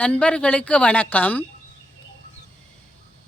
நண்பர்களுக்கு வணக்கம்.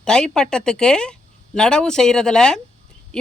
தைப்பட்டத்துக்கு நடவு செய்கிறதுல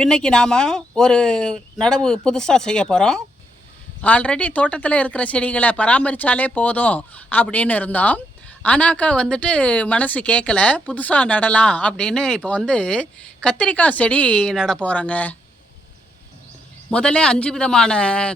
இன்னைக்கு நாம் ஒரு நடவு புதுசாக செய்ய போகிறோம் ஆல்ரெடி தோட்டத்தில் இருக்கிற செடிகளை பராமரித்தாலே போதும் அப்படின்னு இருந்தோம். ஆனாக்கா வந்துட்டு மனசு கேட்கல புதுசாக நடலாம் அப்படின்னு இப்போ வந்து கத்திரிக்காய் செடி நட போகிறோங்க முதல்ல அஞ்சு விதமான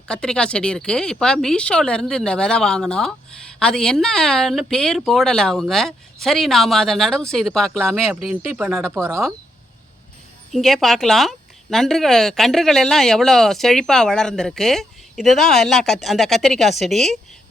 கத்திரிக்காய் செடி இருக்குது இப்போ மீஷோலேருந்து இந்த விதை வாங்கினோம். அது என்னன்னு பேர் போடலை அவங்க. சரி நாம் அதை நடவு செய்து பார்க்கலாமே அப்படின்ட்டு இப்போ நடப்போகிறோம் இங்கே பார்க்கலாம். நன்றுகள் கன்றுகள் எல்லாம் எவ்வளோ செழிப்பாக வளர்ந்துருக்கு. இதுதான் எல்லாம் கத் அந்த கத்திரிக்காய் செடி.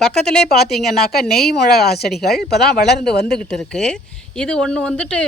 பக்கத்துலேயே பார்த்தீங்கன்னாக்கா நெய் மிளகா செடிகள் இப்போ தான் வளர்ந்து வந்துக்கிட்டு இருக்குது இது ஒன்று வந்துட்டு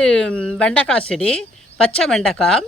வெண்டைக்காய் செடி பச்சை வெண்டைக்காய்.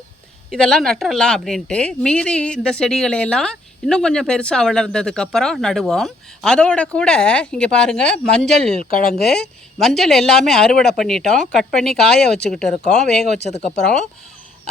இதெல்லாம் நட்டுறலாம் அப்படின்ட்டு மீதி இந்த செடிகளையெல்லாம் இன்னும் கொஞ்சம் பெருசாக வளர்ந்ததுக்கப்புறம் நடுவோம். அதோட கூட இங்கே பாருங்கள் மஞ்சள் கிழங்கு. மஞ்சள் எல்லாமே அறுவடை பண்ணிட்டோம். கட் பண்ணி காய வச்சுக்கிட்டு இருக்கோம் வேக வச்சதுக்கப்புறம்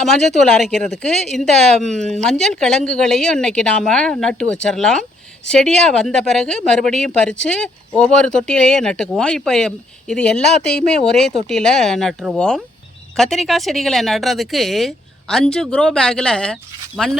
மஞ்சத்தூள் அரைக்கிறதுக்கு இந்த மஞ்சள் கிழங்குகளையும் இன்றைக்கி நாம் நட்டு வச்சிடலாம் செடியாக வந்த பிறகு மறுபடியும் பறித்து ஒவ்வொரு தொட்டிலையே நட்டுக்குவோம். இப்போ இது எல்லாத்தையுமே ஒரே தொட்டியில் நட்டுருவோம். கத்திரிக்காய் செடிகளை நடுறதுக்கு அஞ்சு க்ரோ பேக்கில் மண்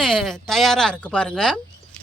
தயாராக இருக்குது பாருங்கள்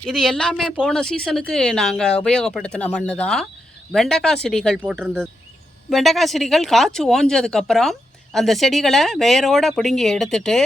இது எல்லாமே போன சீசனுக்கு நாங்கள் உபயோகப்படுத்தின மண் தான். வெண்டைக்காய் செடிகள் போட்டிருந்தது. வெண்டைக்காய் செடிகள் காய்ச்சி ஓஞ்சதுக்கப்புறம் அந்த செடிகளை வேரோடு பிடுங்கி எடுத்துட்டு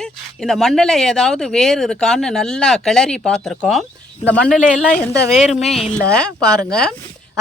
இந்த மண்ணில் ஏதாவது வேர் இருக்கான்னு நல்லா கிளறி பார்த்துருக்கோம். இந்த மண்ணில் எல்லாம் எந்த வேருமே இல்லை பாருங்கள்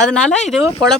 அதனால் இது பொல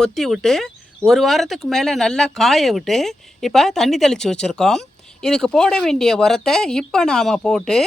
கொத்தி விட்டு ஒரு வாரத்துக்கு மேலே நல்லா காய விட்டு இப்போ தண்ணி தெளித்து வச்சுருக்கோம். இதுக்கு போட வேண்டிய உரத்தை இப்போ நாம் போட்டு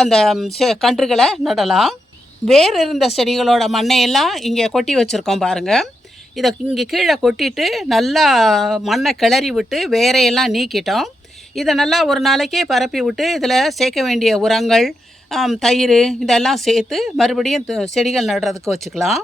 அந்த கன்றுகளை நடலாம். வேர் இருந்த செடிகளோட மண்ணையெல்லாம் இங்கே கொட்டி வச்சுருக்கோம் பாருங்கள் இதை இங்கே கீழே கொட்டிட்டு நல்லா மண்ணை கிளறி விட்டு வேரையெல்லாம் நீக்கிட்டோம். இதை நல்லா ஒரு நாளைக்கே பரப்பி விட்டு இதில் சேர்க்க வேண்டிய உரங்கள் தயிர் இதெல்லாம் சேர்த்து மறுபடியும் செடிகள் நடுறதுக்கு வச்சுக்கலாம்.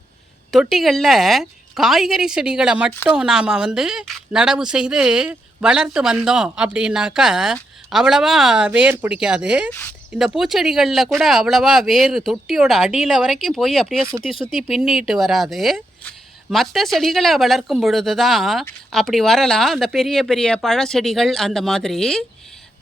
தொட்டிகளில் காய்கறி செடிகளை மட்டும் நாம் வந்து நடவு செய்து வளர்த்து வந்தோம் அப்படின்னாக்கா அவ்வளவா வேர் பிடிக்காது. இந்த பூச்செடிகளில் கூட அவ்வளவா வேர் தொட்டியோட அடியில் வரைக்கும் போய் அப்படியே சுற்றி சுற்றி பின்னிட்டு வராது. மற்ற செடிகளை வளர்க்கும் பொழுது தான் அப்படி வரலாம். அந்த பெரிய பெரிய பழ செடிகள் அந்த மாதிரி.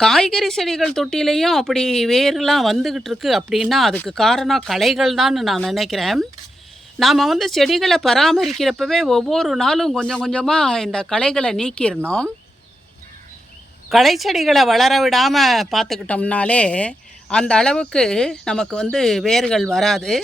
காய்கறி செடிகள் தொட்டிலையும் அப்படி வேர்லாம் வந்துக்கிட்டு இருக்கு அப்படின்னா அதுக்கு காரணம் களைகள் தான் நான் நினைக்கிறேன். நாம் வந்து செடிகளை பராமரிக்கிறப்பவே ஒவ்வொரு நாளும் கொஞ்சம் கொஞ்சமாக இந்த களைகளை நீக்கிடணும். களைச்செடிகளை வளர விடாமல் பார்த்துக்கிட்டோம்னாலே அந்த அளவுக்கு நமக்கு வந்து வேர்கள் வராது.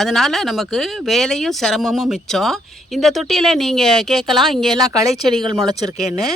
அதனால் நமக்கு வேலையும் சிரமமும் மிச்சம். இந்த தொட்டியில் நீங்கள் கேட்கலாம் இங்கே எல்லாம் களை செடிகள் முளைச்சிருக்கேன்னு.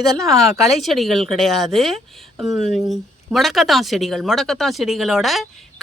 இதெல்லாம் களைச்செடிகள் கிடையாது. முடக்கத்தான் செடிகள். முடக்கத்தான் செடிகளோட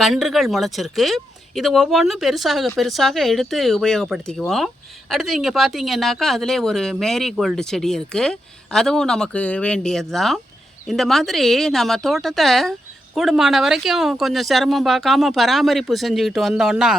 கன்றுகள் முளைச்சிருக்கு. இது ஒவ்வொன்றும் பெருசாக பெருசாக எடுத்து உபயோகப்படுத்திக்குவோம். அடுத்து இங்கே பார்த்தீங்கன்னாக்கா அதிலே ஒரு மேரிகோல்டு செடி இருக்குது அதுவும் நமக்கு வேண்டியது தான் இந்த மாதிரி நம்ம தோட்டத்தை கூடுமான வரைக்கும் கொஞ்சம் சிரமம் பார்க்காம பராமரிப்பு செஞ்சுக்கிட்டு வந்தோம்னா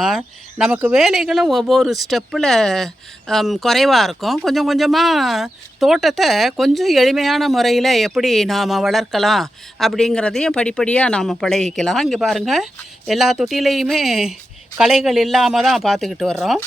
நமக்கு வேலைகளும் ஒவ்வொரு ஸ்டெப்பில் குறைவாக இருக்கும். கொஞ்சம் கொஞ்சமாக தோட்டத்தை கொஞ்சம் எளிமையான முறையில் எப்படி நாம் வளர்க்கலாம் அப்படிங்கிறதையும் படிப்படியாக நாம் பழகிக்கலாம். இங்கே பாருங்கள் எல்லா தொட்டிலையுமே களைகள் இல்லாமல் தான் பார்த்துக்கிட்டு வர்றோம்.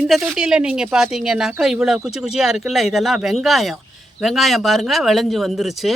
இந்த தொட்டியில் நீங்கள் பார்த்தீங்கன்னாக்கா இவ்வளோ குச்சி குச்சியாக இருக்குல்ல இதெல்லாம் வெங்காயம். வெங்காயம் பாருங்கள் விளைஞ்சு வந்துருச்சு.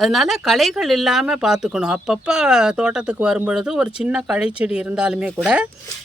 அதனால் களைகள் இல்லாமல் பார்த்துக்கணும் அப்பப்போ தோட்டத்துக்கு வரும்பொழுது ஒரு சின்ன களை செடி இருந்தாலுமே கூட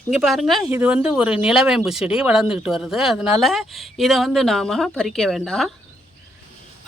இங்கே பாருங்கள் இது வந்து ஒரு நிலவேம்பு செடி வளர்ந்துக்கிட்டு வருது. அதனால் இதை வந்து நாம் பறிக்க வேண்டாம்.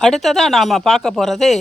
அடுத்ததாக நாம் பார்க்க போகிறது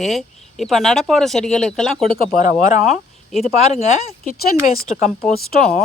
இப்போ நடப்போகிற செடிகளுக்கெல்லாம் கொடுக்க போகிற உரம் இது பாருங்கள் கிச்சன் வேஸ்ட் கம்போஸ்ட்டும்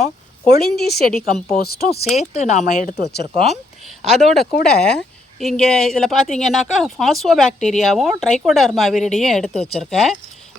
கொளிஞ்சி செடி கம்போஸ்ட்டும் சேர்த்து நாம் எடுத்து வச்சுருக்கோம். அதோட கூட இங்கே இதில் பார்த்தீங்கன்னாக்கா ஃபாஸ்வோ பாக்டீரியாவும் ட்ரைகோடர்மா விரிடியும் எடுத்து வச்சுருக்கேன்.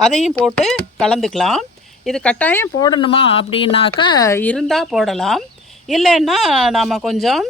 அதையும் போட்டு கலந்துக்கலாம். இது கட்டாயம் போடணுமா அப்படின்னாக்கா இருந்தால் போடலாம். இல்லைன்னா நாம் கொஞ்சம்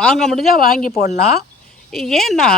வாங்க முடிஞ்சால் வாங்கி போடலாம். ஏன்னா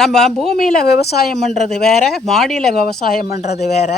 நம்ம பூமியில் விவசாயம் பண்ணுறது வேறு மாடியில் விவசாயம் பண்ணுறது வேற.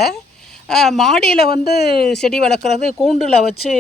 மாடியில் வந்து செடி வளர்க்குறது கூண்டில் வச்சு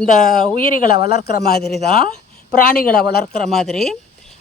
இந்த உயிரிகளை வளர்க்குற மாதிரி தான் பிராணிகளை வளர்க்குற மாதிரி.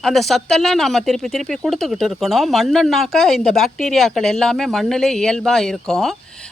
அந்த சத்தெல்லாம் நாம் திருப்பி திருப்பி கொடுத்துக்கிட்டு இருக்கணும். மண்ணுன்னாக்கா இந்த பாக்டீரியாக்கள் எல்லாமே மண்ணிலே இயல்பாக இருக்கும்.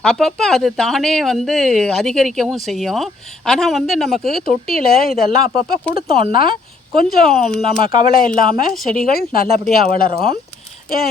அப்பப்போ அது தானே வந்து அதிகரிக்கவும் செய்யும். ஆனால் வந்து நமக்கு தொட்டியில் இதெல்லாம் அப்பப்போ கொடுத்தோன்னா கொஞ்சம் நம்ம கவலை இல்லாமல் செடிகள் நல்லபடியாக வளரும்.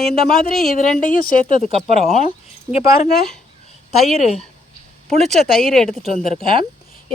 இந்த மாதிரி இது ரெண்டையும் சேர்த்ததுக்கப்புறம் இங்கே பாருங்கள் தயிர் புளிச்ச தயிர் எடுத்துகிட்டு வந்திருக்கேன்.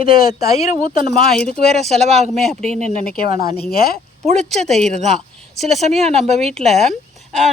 இது தயிர் ஊற்றணுமா இதுக்கு வேறு செலவாகுமே அப்படின்னு நினைக்க வேணாம் நீங்கள் புளிச்ச தயிர் தான். சில சமயம் நம்ம வீட்டில்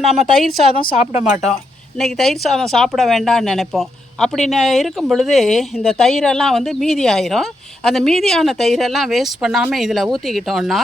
நம்ம தயிர் சாதம் சாப்பிட மாட்டோம். இன்றைக்கி தயிர் சாதம் சாப்பிட வேண்டாம்னு நினைப்போம். அப்படின்னு இருக்கும் பொழுது இந்த தயிரெல்லாம் வந்து மீதி ஆயிரும் அந்த மீதியான தயிரெல்லாம் வேஸ்ட் பண்ணாமல் இதில் ஊற்றிக்கிட்டோம்னா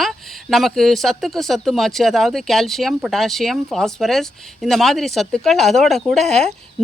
நமக்கு சத்துக்கு சத்து மாச்சு அதாவது கால்சியம் பொட்டாசியம் ஃபாஸ்பரஸ் இந்த மாதிரி சத்துக்கள் அதோட கூட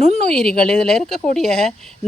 நுண்ணுயிரிகள் இதில் இருக்கக்கூடிய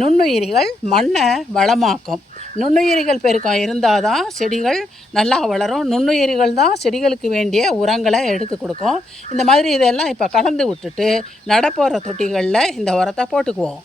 நுண்ணுயிரிகள் மண்ணை வளமாக்கும். நுண்ணுயிரிகள் பெருக்கம் இருந்தால் தான் செடிகள் நல்லா வளரும். நுண்ணுயிரிகள் தான் செடிகளுக்கு வேண்டிய உரங்களை எடுத்து கொடுக்கும். இந்த மாதிரி இதெல்லாம் இப்போ கலந்து விட்டுட்டு நடப்போகிற தொட்டிகளில் இந்த உரத்தை போட்டுக்குவோம்.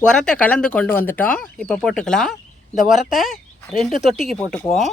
உரத்தை கலந்து கொண்டு வந்துட்டோம். இப்போ போட்டுக்கலாம். இந்த உரத்தை ரெண்டு தொட்டிக்கு போட்டுக்குவோம்.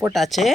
போட்டாச்சு.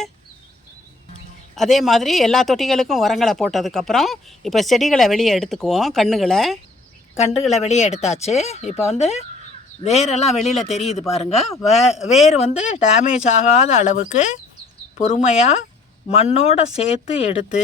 அதே மாதிரி எல்லா தொட்டிகளுக்கும் உரங்களை போட்டதுக்கப்புறம் இப்போ செடிகளை வெளியே எடுத்துக்குவோம். கண்ணுகளை. கன்றுகளை வெளியே எடுத்தாச்சு. இப்போ வந்து வேரெல்லாம் வெளியில் தெரியுது பாருங்கள் வே வேர் வந்து டேமேஜ் ஆகாத அளவுக்கு பொறுமையாக மண்ணோட சேர்த்து எடுத்து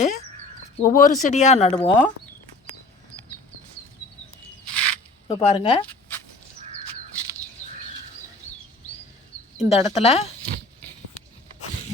ஒவ்வொரு செடியாக நடுவோம். இப்போ பாருங்கள் இந்த இடத்துல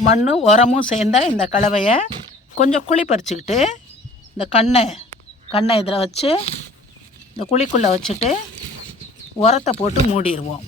மண்ணும் உரமும் சேர்ந்த இந்த கலவையை கொஞ்சம் குழி பறிச்சுக்கிட்டு இந்த கண்ணை கண்ணை இதில் வச்சு இந்த குழிக்குள்ளே வச்சுட்டு உரத்தை போட்டு மூடிடுவோம்.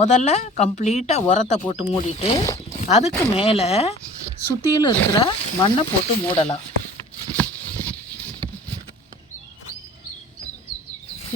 முதல்ல கம்ப்ளீட்டாக உரத்தை போட்டு மூடிட்டு அதுக்கு மேலே சுற்றிலும் இருக்கிற மண்ணை போட்டு மூடலாம்.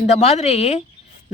இந்த மாதிரி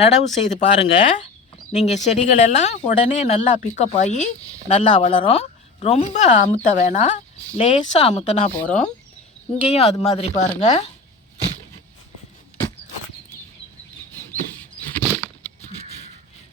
நடவு செய்து பாருங்கள் நீங்கள் செடிகளெல்லாம் உடனே நல்லா பிக்கப் ஆகி நல்லா வளரும். ரொம்ப அமுத்த வேணாம் லேசாக அமுத்தினா போகிறோம் இங்கேயும் அது மாதிரி பாருங்கள்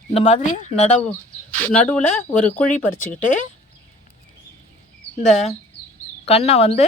இந்த மாதிரி நடவு நடுவில் ஒரு குழி பறிச்சுக்கிட்டு இந்த கண்ணை வந்து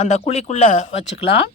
அந்த குழிக்குள்ளே வச்சுக்கலாம்.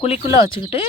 குழிக்குள்ளே வச்சுக்கிட்டு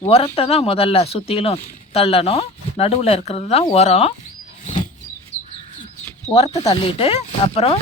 உரத்தை தான் முதல்ல சுற்றிலும் தள்ளணும். நடுவில் இருக்கிறது தான் உரம். உரத்தை தள்ளிட்டு அப்புறம்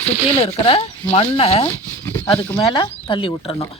சுற்றிலும் இருக்கிற மண்ணை அதுக்கு மேலே தள்ளி விட்டுறணும்.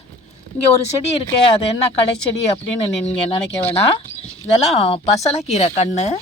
இங்கே ஒரு செடி இருக்கே அது என்ன களைச்செடி அப்படின்னு நீங்கள் நினைக்க வேணாம். இதெல்லாம் பசலைக்கீரை கன்று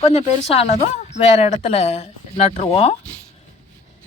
கொஞ்சம் பெருசானதும் வேறு இடத்துல நட்டுருவோம்.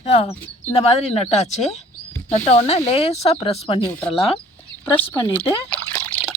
ஆ, இந்த மாதிரி நட்டாச்சு. நட்ட உடனே லேசாக ப்ரெஸ் பண்ணி விட்டுறலாம். ப்ரெஸ் பண்ணிவிட்டு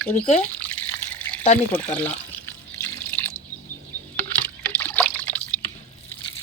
இதுக்கு தண்ணி கொடுத்துடலாம்.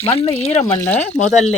மண் ஈர மண் முதல்ல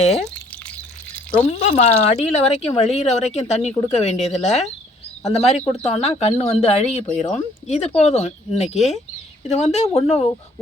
ரொம்ப ம அடியில் வரைக்கும் வழியிற வரைக்கும் தண்ணி கொடுக்க வேண்டியதில் அந்த மாதிரி கொடுத்தோன்னா கண் வந்து அழுகி போயிடும் இது போதும் இன்னைக்கு. இது வந்து ஒன்று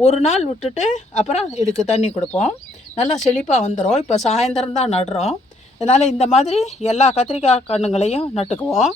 ஒரு நாள் விட்டுட்டு அப்புறம் இதுக்கு தண்ணி கொடுப்போம். நல்லா செழிப்பாக வந்துடும் இப்போ சாயந்தரம் தான் நடுறோம். அதனால் இந்த மாதிரி எல்லா கத்திரிக்காய் கண்ணுங்களையும் நட்டுக்குவோம்.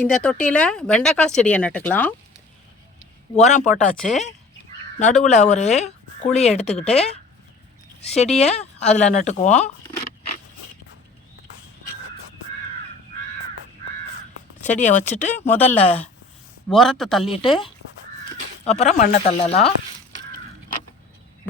இந்த தொட்டியில் வெண்டைக்காய் செடியை நட்டுக்கலாம். உரம் போட்டாச்சு. நடுவில் ஒரு குழியை எடுத்துக்கிட்டு செடியை அதில் நட்டுக்குவோம். செடியை வச்சுட்டு முதல்ல உரத்தை தள்ளிட்டு அப்புறம் மண்ணை தள்ளலாம்.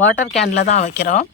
வாட்டர் கேனில் தான் வைக்கிறோம்.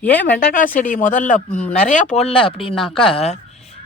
ஏன் வெண்டைக்காய் செடி முதல்ல நிறையா போடல அப்படின்னாக்கா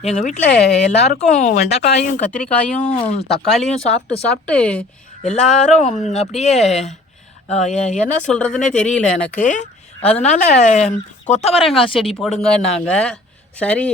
எங்கள் வீட்டில் எல்லாருக்கும் வெண்டைக்காயும் கத்திரிக்காயும் தக்காளியும் சாப்பிட்டு சாப்பிட்டு எல்லாரும் அப்படியே எ- என்ன சொல்கிறதுனே தெரியல எனக்கு. அதனால் கொத்தவரங்காய் செடி போடுங்கன்னாங்க. சரி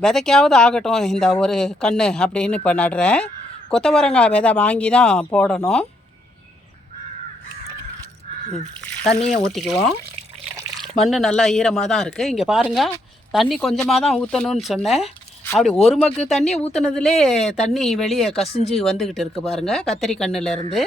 விதைக்காவது ஆகட்டும் இந்த ஒரு கன்று அப்படின்னு இப்போ நடுறேன். கொத்தவரங்காய் விதை வாங்கி தான் போடணும். ம், தண்ணியை ஊற்றிக்குவோம் மண் நல்லா ஈரமாக தான் இருக்குது இங்கே பாருங்கள் தண்ணி கொஞ்சமாக தான் ஊற்றணும்னு சொன்னேன். அப்படி ஒரு மக்கு தண்ணி ஊற்றுனதுலே தண்ணி வெளியே கசிஞ்சு வந்துக்கிட்டு இருக்குது பாருங்கள் கத்திரி கண்ணுலேருந்து.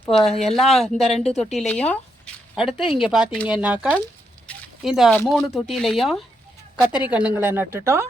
இப்போ எல்லா இந்த ரெண்டு தொட்டிலையும் அடுத்து இங்கே பார்த்தீங்கன்னாக்கா இந்த மூணு தொட்டிலையும் கத்திரி கண்ணுங்களை நட்டுட்டோம்.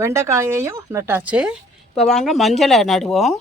வெண்டைக்காயையும் நட்டாச்சு. இப்போ வாங்க மஞ்சளை நடுவோம்.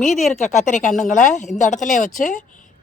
மீதி இருக்க கத்திரி கண்ணுங்களை இந்த இடத்துல வச்சு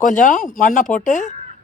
கொஞ்சம் மண்ணை போட்டு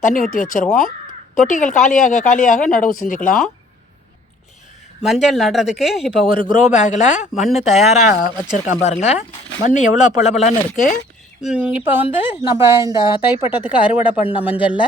தண்ணி ஊற்றி வச்சுருவோம். தொட்டிகள் காலியாக காலியாக நடவு செஞ்சுக்கலாம். மஞ்சள் நடுறதுக்கு இப்போ ஒரு க்ரோ பேக்கில் மண் தயாராக வச்சுருக்கேன் பாருங்கள் மண் எவ்வளோ பளபளன்னு இருக்குது இப்போ வந்து நம்ம இந்த தைப்பட்டத்துக்கு அறுவடை பண்ண மஞ்சளில்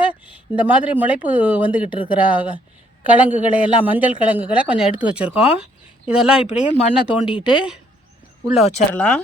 இந்த மாதிரி முளைப்பு வந்துக்கிட்டு இருக்கிற கிழங்குகளை எல்லாம் மஞ்சள் கிழங்குகளை கொஞ்சம் எடுத்து வச்சுருக்கோம். இதெல்லாம் இப்படி மண்ணை தோண்டிட்டு உள்ளே வச்சிடலாம்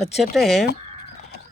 வச்சுட்டு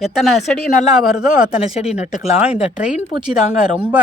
எத்தனை செடி நல்லா வருதோ அத்தனை செடி நட்டுக்கலாம். இந்த ட்ரெயின் பூச்சி தாங்க ரொம்ப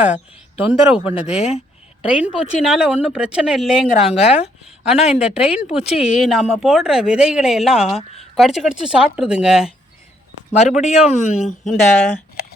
தொந்தரவு பண்ணுது. ட்ரெயின் பூச்சினால் ஒன்றும் பிரச்சனை இல்லைங்கிறாங்க. ஆனால் இந்த ட்ரெயின் பூச்சி நாம் போடுற விதைகளை எல்லாம் கடிச்சு கடிச்சு சாப்பிட்ருதுங்க மறுபடியும் இந்த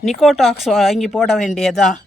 நிக்கோடாக்ஸ் வாங்கி போட வேண்டியதுதான்.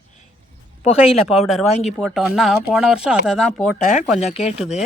புகையில பவுடர் வாங்கி போட்டோன்னா போன வருஷம் அதை தான் போட்டேன். கொஞ்சம் கேட்டுது.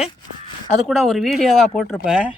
அது கூட ஒரு வீடியோவாக போட்டிருப்பேன்.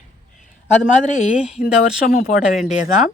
அது மாதிரி இந்த வருஷமும் போட வேண்டியதுதான்.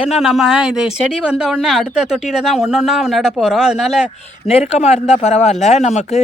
ஏன்னா நம்ம இது செடி வந்தவுடனே அடுத்த தொட்டியில் தான் ஒன்று ஒன்றா நட போகிறோம் அதனால் நெருக்கமாக இருந்தால் பரவாயில்ல. நமக்கு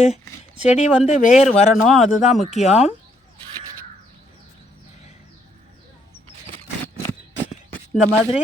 செடி வந்து வேர் வரணும். அதுதான் முக்கியம். இந்த மாதிரி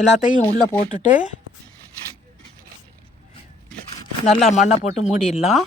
எல்லாத்தையும் உள்ளே போட்டுட்டு நல்லா மண்ணை போட்டு மூடிடலாம்.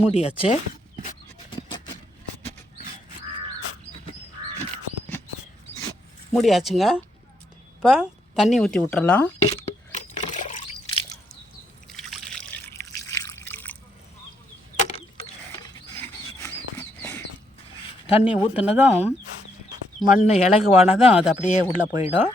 மூடியாச்சு. மூடியாச்சுங்க. இப்போ தண்ணி ஊற்றி விட்டுறலாம். தண்ணி ஊற்றுனதும் மண் இலகுவானதும் அது அப்படியே உள்ளே போயிடும்.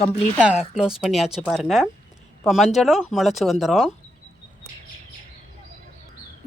கம்ப்ளீட்டாக க்ளோஸ் பண்ணியாச்சு பாருங்கள் இப்போ மஞ்சளும் முளைச்சி வந்துடும்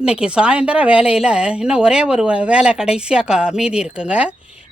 இன்றைக்கி சாயந்தரம் வேலையில் இன்னும் ஒரே ஒரு வேலை கடைசியாக கா மீதி இருக்குங்க.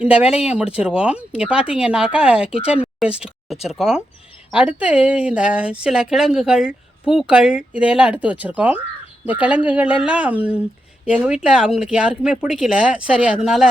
இந்த வேலையை முடிச்சிருவோம். இங்கே பார்த்தீங்கன்னாக்கா கிச்சன் வேஸ்ட் வச்சுருக்கோம். அடுத்து இந்த சில கிழங்குகள் பூக்கள் இதையெல்லாம் எடுத்து வச்சுருக்கோம். இந்த கிழங்குகள் எல்லாம் எங்கள் வீட்டில் அவங்களுக்கு யாருக்குமே பிடிக்கல. சரி அதனால்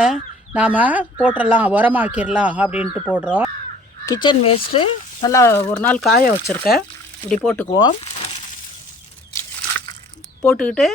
நாம் போட்டுடலாம் உரமாக்கிடலாம் அப்படின்ட்டு போடுறோம். கிச்சன் வேஸ்ட்டு நல்லா ஒரு நாள் காய வச்சுருக்கேன். இப்படி போட்டுக்குவோம். போட்டுக்கிட்டு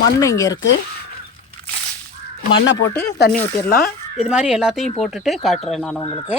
மண் இங்கே இருக்குது மண்ணை போட்டு தண்ணி ஊற்றிடலாம் இது மாதிரி எல்லாத்தையும் போட்டுட்டு காட்டுறேன் நான் உங்களுக்கு.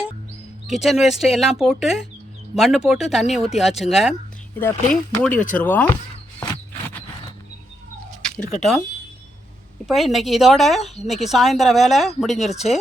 கிச்சன் வேஸ்ட்டு எல்லாம் போட்டு மண் போட்டு தண்ணி ஊற்றி ஆச்சுங்க இதை அப்படி மூடி வச்சுருவோம். இருக்கட்டும். இப்போ இன்றைக்கி இதோட இன்றைக்கி சாயந்தரம் வேலை முடிஞ்சிருச்சு.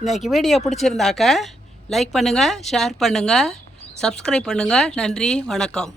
இன்றைக்கி வீடியோ பிடிச்சிருந்தாக்க லைக் பண்ணுங்கள் ஷேர் பண்ணுங்கள் சப்ஸ்கிரைப் பண்ணுங்கள் நன்றி வணக்கம்.